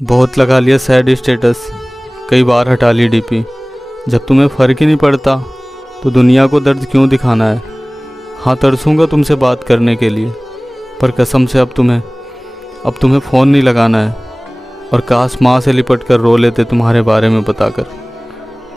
बहुत लगा लिया सैड स्टेटस कई बार हटा ली डीपी जब तुम्हें फ़र्क ही नहीं पड़ता तो दुनिया को दर्द क्यों दिखाना है? हाँ तरसूँगा तुमसे बात करने के लिए, पर कसम से अब तुम्हें अब तुम्हें फ़ोन नहीं लगाना है, और काश माँ से लिपट कर रो लेते तुम्हारे बारे में बताकर।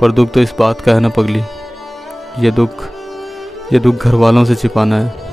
पर दुख तो इस बात का है ना, पगली। ये दुख ये दुख घर वालों से छिपाना है।